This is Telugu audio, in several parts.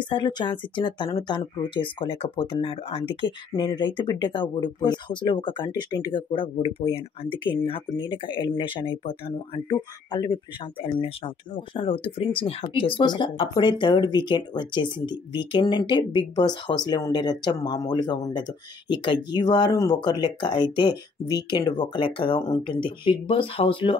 ఎన్నిసార్లు ఛాన్స్ ఇచ్చినా తనను తాను ప్రూవ్ చేసుకోలేకపోతున్నాడు. అందుకే నేను రైతు బిడ్డగా ఓడిపోయి హౌస్లో ఒక కంటెస్టెంట్గా కూడా ఓడిపోయాను. అందుకే నాకు నేనుగా ఎలిమినేషన్ అయిపోతాను అంటూ పల్లవి ప్రశాంత్ ఎలిమినేషన్ అవుతున్నా ఒకసారి అవుతూ ఫ్రెండ్స్ని హక్ చేసుకుని అప్పుడే థర్డ్ వీకెండ్ వచ్చేసింది. వీకెండ్ అంటే బిగ్ బాస్ హౌస్లో ఉండే రచ్చ మామూలుగా ఉండదు. ఇక ఈ వారం ఒక లెక్క అయితే వీకెండ్ ఒక లెక్కగా ఉంటుంది. బిగ్ బాస్ హౌస్లో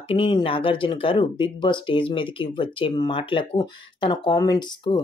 అక్కినేని నాగార్జున గారు బిగ్ బాస్ స్టేజ్ మీదకి వచ్చే మాటలకు తన కామెంట్స్కు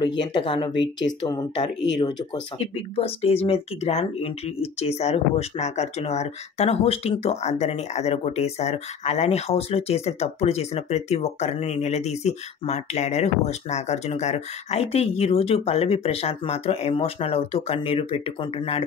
అభిమానులు ఎంతగానో వెయిట్ చేస్తూ ఉంటారు ఈ రోజు కోసం. ఈ బిగ్ బాస్ స్టేజ్ మీదకి గ్రాండ్ ఎంట్రీ ఇచ్చేశారు హోస్ట్ నాగార్జున గారు తన హోస్టింగ్తో అందరిని అదరగొట్టేశారు. అలానే హౌస్లో చేసిన తప్పులు చేసిన ప్రతి ఒక్కరిని నిలదీసి మాట్లాడారు హోస్ట్ నాగార్జున గారు. అయితే ఈ రోజు పల్లవి ప్రశాంత్ మాత్రం ఎమోషనల్ అవుతూ కన్నీరు పెట్టుకుంటున్నాడు.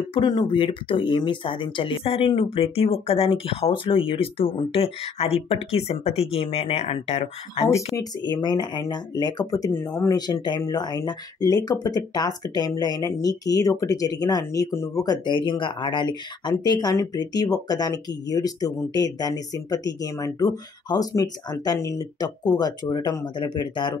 ఎప్పుడు నువ్వు ఏడుపుతో ఏమీ సాధించలేదు సరే నువ్వు ప్రతి ఒక్కదానికి హౌస్లో ఏడుస్తూ ఉంటే అది ఇప్పటికీ సింపతి గేమేనే అంటారు. హౌస్ మేట్స్ ఏమైనా అయినా లేకపోతే నామినేషన్ టైంలో అయినా లేకపోతే టాస్క్ టైంలో అయినా నీకు ఏదో ఒకటి జరిగినా నీకు నువ్వుగా ధైర్యంగా ఆడాలి. అంతేకాని ప్రతి ఒక్కదానికి ఏడుస్తూ ఉంటే దాన్ని సింపతి గేమ్ అంటూ హౌస్ మేట్స్ అంతా నిన్ను తక్కువగా చూడటం మొదలు పెడతారు.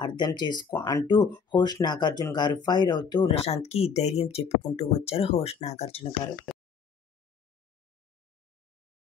అర్థం చేసుకో అంటూ హోష్ నాగార్జున గారు ఫైర్ అవుతూ ప్రశాంత్కి ధైర్యం చెప్పుకుంటూ వచ్చారు హోష్ నాగార్జున గారు.